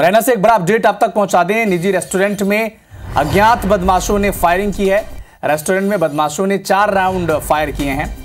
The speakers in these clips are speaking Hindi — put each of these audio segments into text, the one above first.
मुरैना से एक बड़ा अपडेट आप तक पहुँचा दें। निजी रेस्टोरेंट में अज्ञात बदमाशों ने फायरिंग की है। रेस्टोरेंट में बदमाशों ने चार राउंड फायर किए हैं,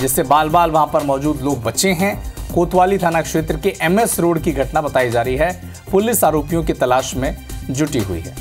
जिससे बाल बाल वहाँ पर मौजूद लोग बचे हैं। कोतवाली थाना क्षेत्र के एमएस रोड की घटना बताई जा रही है। पुलिस आरोपियों की तलाश में जुटी हुई है।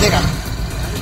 देगा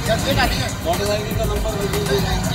देगा नहीं